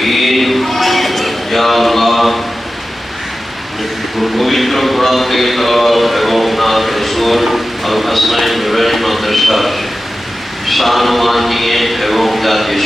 আমিন ইয়া আল্লাহ। পবিত্র কোরআন থেকে তেলাওয়াত এবং নাত রসুল আল হাসনাইন নুরানি মাদ্রাসার শাহনুমান নিয়ে এবং জাতীয়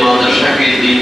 মাদ্রাসাকে দিন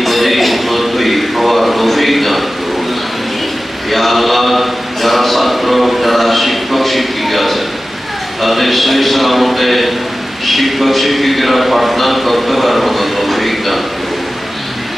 সেই সালামতে শিক্ষক শিক্ষিকারা পাঠদান করতে পারার মতো তৌফিক দান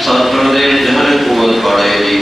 ছাত্রদের যেখানে কুবত বাড়াই দিই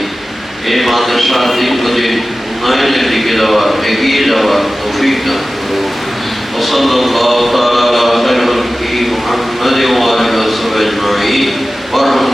এই মাদ্রাসার দিনপ্রদিন উন্নয়নের দিকে যাওয়া এগিয়ে যাওয়া তৌফিক দান করুন وصلى الله تعالى على خير محمد وعلى اله وصحبه اجمعين وارحم